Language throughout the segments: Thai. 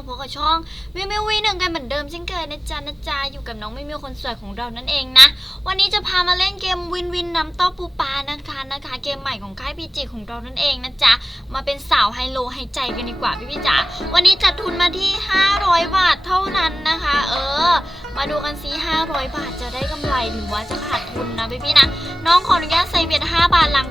มาพบกับช่องวิวมิววีหนึ่งกันเหมือนเดิมเช่นเคยนะจ๊ะนะจ๊ะอยู่กับน้องมิวมิวคนสวยของเรานั่นเองนะ วันนี้จะพามาเล่นเกมวินวินน้ำต้าปูปลานะคะนะคะ เกมใหม่ของค่ายพีจีของเรานั่นเองนะจ๊ะมาเป็นสาวไฮโลไฮใจกันดีกว่าพี่พี่จ๋าวันนี้จัดทุนมาที่ 500 บาทเท่านั้นนะคะ เออ มาดูกันซิ500 บาทจะได้กำไรหรือว่าจะขาดทุนนะพี่พี่นะน้องขออนุญาตใส่เบ็ด5บาทหลัง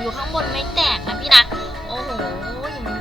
อยู่ข้างบนไม่แตกนะพี่นะโอ้โห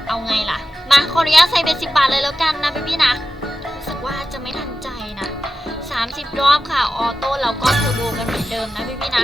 เอาไงล่ะ มาขออนุญาตใส่เบ็ด10บาทเลยแล้วกันนะพี่พี่นะรู้สึกว่าจะไม่ทันใจนะ 30 รอบค่ะออโต้แล้วก็เทอร์โบกันเหมือนเดิมนะพี่พี่นะ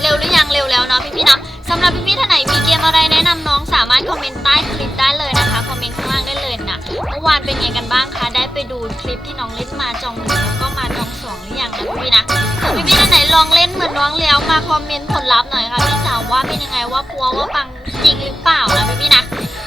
เร็วหรือยังเร็วแล้วเนาะพี่พี่นะสำหรับพี่พี่ท่านไหนมีเกมอะไรแนะนำน้องสามารถคอมเมนต์ใต้คลิปได้เลยนะคะคอมเมนต์ข้างล่างได้เลยนะเมื่อวานเป็นไงกันบ้างคะได้ไปดูคลิปที่น้องเล่นมา นไหนลองเล่นเหมือนน้องแล้วมาคอมเมนต์ผลลัพธ์หน่อยค่ะพี่สาวว่าเป็นยังไงว่าปัวว่าปังจริงหรือเปล่านะพี่พี่นะ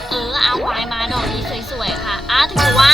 เออเอาวายมาดอกนี้สวยๆค่ะอะถือว่า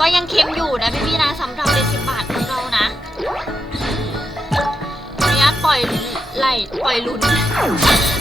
ก็ยังเค็มอยู่นะพี่พี่นะสำหรับเจ็ดสิบบาทของเรานะอนุญาตปล่อยไหลปล่อยหลุน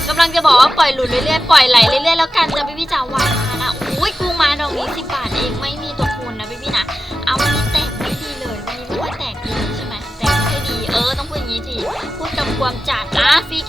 กำลังจะบอกว่าปล่อยหลุดเรื่อยๆปล่อยไหลเรื่อยๆแล้วกันจะพี่พี่จ๋าวายมานะอุ้ยกุ้งมาดอกนี้สิบบาทเ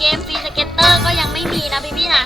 เกมฟรีสเก็ตเตอร์ก็ยังไม่มีนะพี่พี่นะ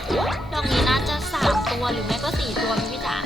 ดอกนี้น่าจะสามตัวหรือไม่ก็สี่ตัวพี่พี่จ๋า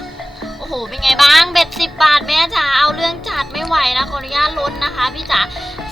โอ้โหเป็นไงบ้างเบ็ดสิบบาทแม่จ๋าเอาเรื่องจัดไม่ไหวนะขออนุญาตลดนะคะพี่จ๋า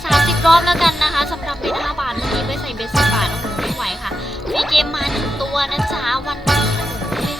สามสิบรอบแล้วกันนะคะสำหรับเบ็ดห้าบาทเมื่อกี้ไปใส่เบ็ดสิบบาทโอ้โหไม่ไหวค่ะมีเกมมาหนึ่งตัวนะจ๊ะวันนี้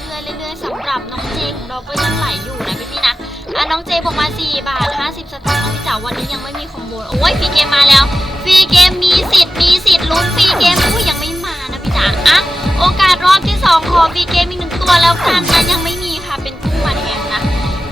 เรื่อยๆเรื่อยๆสำหรับน้องเจของเราก็ยังไหลอยู่นะพี่พี่นะอะน้องเจบอกมาสี่บาทห้าสิบสตางค์พี่จ๋าวันนี้ยังไม่มีคอมโบโอ้ยฟรีเกมมาแล้วฟรีเกมมีสิทธิ์มีสิทธิ์ลุ้นฟรีเกม โอกาสรอบที่สองขอฟรีเกมอีกหนึ่งตัวแล้วกันนะยังไม่มีค่ะเป็นกุ้มาแทนนะ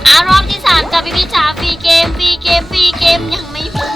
อะรอบที่สามจะพี่พี่จ๋าฟีเกมฟีเกมฟีเกมยังไม่มี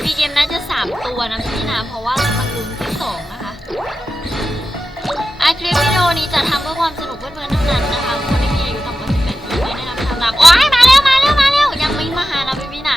ฟีเกมน่าจะสามตัวนะพี่นะเพราะว่ามันลุ้นที่สองนะคะอะคลิปวิดีโอนี้จะทำเพื่อความสนุกเพลิดเพลินเท่านั้นนะคะคนที่มีอายุต่ำกว่า18ปีไม่แนะนำทำตามโอ้ยมาแล้วมาแล้วมาแล้วยังไม่มานะพี่พี่นะ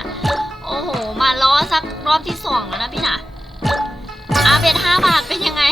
โอ้โหมาล้อสักรอบที่สองแล้วนะพี่นะอะเบ็ดห้าบาทเป็นยังไง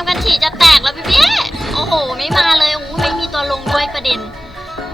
มกันฉี่จะแตกแล้วพี่พี่โอ้โห ไม่มาเลยโอ้โหไม่มีตัวลงด้วยประเด็น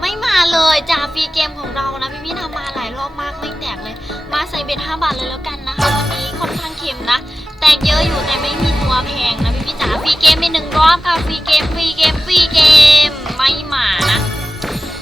ไม่มาเลยจ้าฟรีเกมของเรานะพี่พี่ทำมาหลายรอบมากไม่แตกเลย มาใส่เบ็ด5บาทเลยแล้วกันนะคะวันนี้ค่อนข้างเค็มนะ แตกเยอะอยู่แต่ไม่มีตัวแพงนะพี่พี่จ๋าฟรีเกมไปหนึ่งรอบค่ะฟรีเกมฟรีเกมฟรีเกมไม่มานะ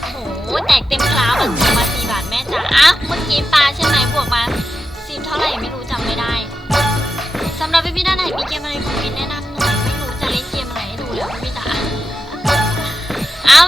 โอ้โหแตกเต็มกราฟอะบวกมา4บาทแม่จ๋าอะเมื่อกี้ปลาใช่ไหมบวกมาสิบเท่าไหร่ไม่รู้จำไม่ได้สำหรับพี่พี่ด้านไหนมีเกมอะไรคอมเมนต์แนะนำ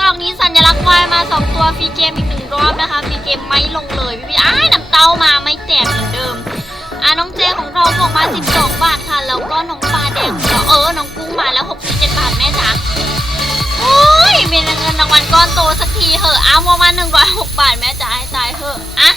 อกนี้สัญลักษณ์วายมาสองตัวฟรีเกมอีกหนึ่งรอบนะคะฟรีเกมไม่ลงเลยพี่พี่อ้ายน้ำเต้ามาไม่แตกเหมือนเดิมอะน้องเจของเราบอกมา 12 บาทค่ะ แล้วก็น้องปลาแดงเออ น้องกุ้งมาแล้ว 67 บาทแม่จ๋าโอ้ยเป็นเงินรางวัลก้อนโตสักทีเหอะเอาวประมาณ106 บาทแม่จ๋าให้ตายเหอะอะ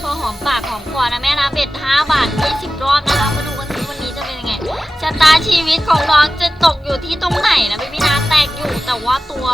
พอหอมปากหอมคอนะแม่นะเบ็ด 5 บาท 20 รอบนะคะมาดูกันซิวันนี้จะเป็นยังไงชะตาชีวิตของน้องจะตกอยู่ที่ตรงไหนนะพี่พี่นะแตกอยู่แต่ว่าตัว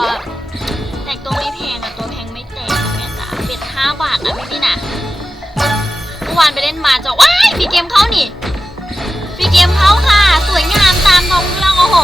กตัวไม่แพงอะตัวแพงไม่แตกแม่จ๋าเบ็ดห้าบาทนะพี่พี่นะเมื่อวานไปเล่นมาจอว้ายพี่เกมเข้านี่พี่เกมเข้าค่ะ สวยงามตามท้องเรืองโอ้โห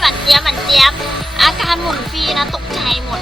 หวานเจี๊ยบหวานเจี๊ยบ อาการหมุนฟรีนะตกใจหมด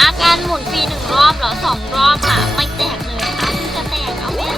อาการหมุนฟรีหนึ่งรอบหรอสองรอบค่ะไม่แตกเลยเอาลูกจะแตกเอาเนี่ย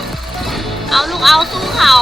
เอาลูกเอาสู้เขา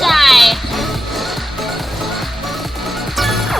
ใจ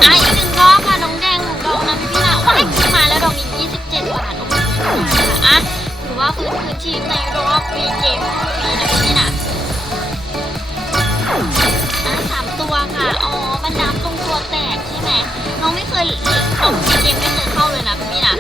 อะอีกหนึ่งรอบค่ะน้องแดงของเรานะพี่พี่นะว้ายขึ้นมาแล้วดอกนี้27บาทโอ้โหอะถือว่าฟื้นคืนชีพในรอบฟรีเกมฟรีนะพี่พี่นะอะสามตัวค่ะ อ๋อมันนับตรงตัวแตกใช่ไหมน้องไม่เคยของฟรีเกมไม่เคยเข้าเลยนะพี่พี่นะ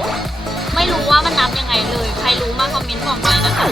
ไม่รู้ว่ามันนับยังไงเลย ใครรู้มาคอมเมนต์บอกหน่อยนะคะ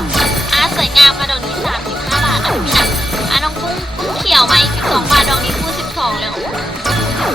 อะสวยงามค่ะดอกนี้35บาทนะพี่นะอะน้องกุ้งกุ้งเขียวมาอีก12บาทดอกนี้คู่12แล้ว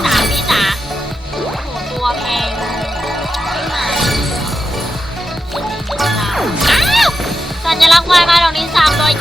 สามพี่จ๋าโอ้โหตัวแพงไม่มาอ้าวสัญลักษณ์วายมาดอกนี้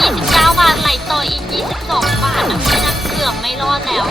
329บาทไหลต่ออีก22บาทนะพี่นะเกือบไม่รอดแล้ว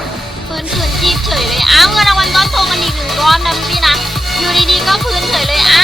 ฟื้นคืนชีพเฉยเลยอ้าวเงินรางวัลก้อนโตกันอีกหนึ่งรอบนะพี่นะอยู่ดีๆก็ฟื้นเฉยเลยอะ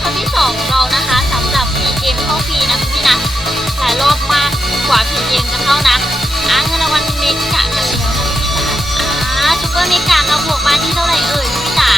ข้อที่สองของเรานะคะสำหรับฟรีเกมเข้าฟรีนะพี่นะหลายรอบมากกว่าฟรีเกมจะเข้านะอะเงินรางวัลเมกะกันแล้วนะพี่จ๋าอ่าซุปเปอร์เมกะเราบวกมาที่เท่าไหร่เอ่ยพี่จ๋า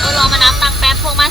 เออรอมานับตังค์แป๊บบวกมา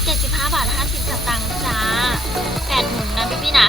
375 บาท50สตางค์จ้าแปดหมุนนะพี่พี่นะ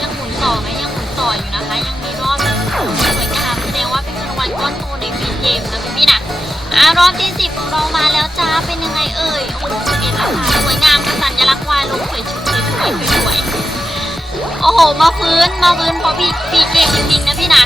ยังหมุนต่อไหมยังหมุนต่ออยู่นะคะ ยังมีรอบสวยงามแสดงว่าเป็นเงินรางวัลก้อนโตในฟีเกมนะพี่พี่ อ่ารอบที่สิบของเรามาแล้วจ้า เป็นยังไงเอ่ย โอ้โหสเอ็ดแล้วค่ะสวยงามค่ะสัญลักษณ์วายลงสวยชุดสวยสวยสวยโอ้โห มาฟื้น มาฟื้นเพราะพี่ฟรีเกมจริงๆนะพี่นะ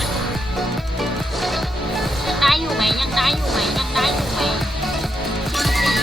ยังได้อยู่ไหมยังได้อยู่ไหมยังได้อยู่ไหม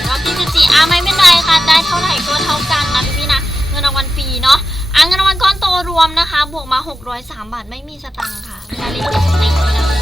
รอบที่สิบสี่อะไม่เป็นไรค่ะ ได้เท่าไหร่ก็เท่ากันนะพี่พี่นะ เงินรางวัลฟรีเนาะอะเงินรางวัลก้อนโตรวมนะคะ บวกมา 603 บาท ไม่มีสตังค์ค่ะเวลาเล่นก็สติไม่ได้จ้ะ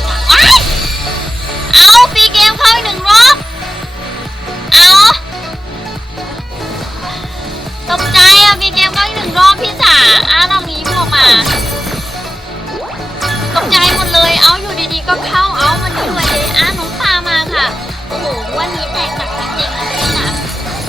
แตกหนักจริงๆนะพี่นะ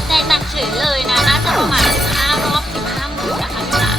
แตกหนักเฉยเลยนะน่าจะประมาณ15รอบ15หมุนนะคะพี่จ๋า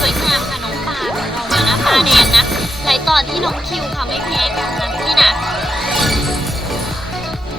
สวยงามค่ะน้องปลาของเรามานะปลาแดงนะหลายต่อที่น้องคิวค่ะไม่แพ้กันนะพี่นะ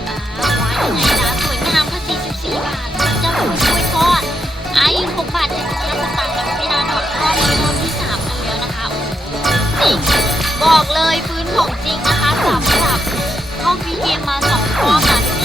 อ่าว้ายยังไงนะสวยงามค่ะ44 บาทเจ้าคุณช่วยก่อนอายุ6บาท75สตางค์แล้วพี่นะดอกรอบนี้รอบที่3กันแล้วนะคะโอ้โหบอกเลยฟื้นของจริงนะคะสำหรับเข้าฟรีเกมมาสองรอบค่ะ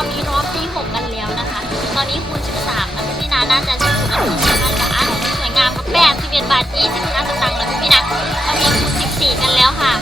อบนี้รอบที่6กันแล้วนะคะ ตอนนี้คูณ13นะพี่พี่นะน่าจะสนุกกันที่นะคะแต่อะของสวยงามก็81บาท25สตางค์นะพี่พี่นะเรามีคูณ14 กันแล้วค่ะ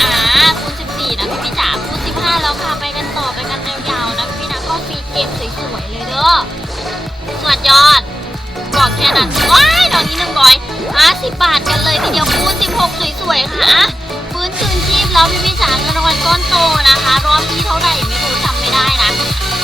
อ่าคูณ14นะพี่พี่จ๋าคูณ15แล้วค่ะไปกันต่อไปกันยาวๆนะพี่นะก็ฟรีเกมสวยๆเลยเด้อสวัสดยอดบอกแค่นั้นว้ายดอกนี้หนึ่งร้อยอะสิบบาทกันเลยทีเดียวคูณ16สวยๆค่ะ ฟื้นคืนชีพแล้วพี่พี่จ๋าเงินรางวัลก้อนโตนะคะ รอบที่เท่าไหร่ไม่รู้จำไม่ได้นะ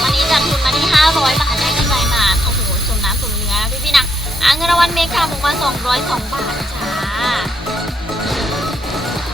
วันนี้จัดทุนมาที่ 500 บาทได้กำไรมาโอ้โหสมน้ำสมเนื้อนะพี่พี่นะอะเงินรางวัลเมกาบอกมา 202 บาทจ้า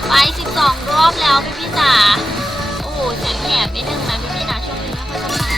ไป 12 รอบแล้วพี่พี่จ๋าโอ้โหเสียงแหบนิดนึงนะพี่พี่นะช่วงนี้ไม่ค่อยสบาย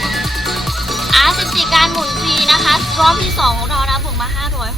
อะ14 การหมุนฟรีนะคะ รอบที่2ของเรานะผมมา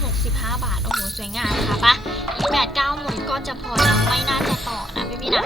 565 บาทโอ้โห สวยงามค่ะปะอีก8 9หมุนก็จะพอแล้วไม่น่าจะต่อนะพี่พี่นะ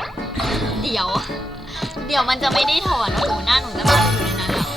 เดี๋ยว เดี๋ยวมันจะไม่ได้ถอนโอ้โหหน้าหนูจะมาอยู่ในนั้นแล้ว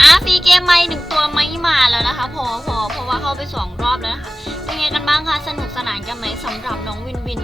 อะฟรีเกมไม่หนึ่งตัวไม่มาแล้วนะคะ พอพอเพราะว่าเข้าไปสองรอบแล้วนะคะเป็นไงกันบ้างคะสนุกสนานกันไหมสำหรับน้องวินวิน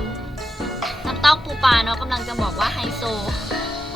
น้ำเต้าปูปลาเนาะกำลังจะบอกว่าไฮโซ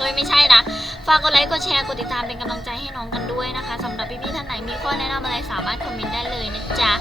เฮ้ยไม่ใช่นะฝากกดไลค์กดแชร์กดติดตามเป็นกำลังใจให้น้องกันด้วยนะคะสำหรับพี่ๆท่านไหนมีข้อแนะนำอะไรสามารถคอมเมนต์ได้เลยนะจ๊ะ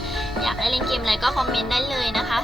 อยากได้เล่นเกมอะไรก็คอมเมนต์ได้เลยนะคะ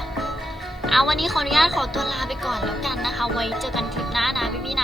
เอาวันนี้ขออนุญาตขอตัวลาไปก่อนแล้วกันนะคะ ไว้เจอกันคลิปหน้านะพี่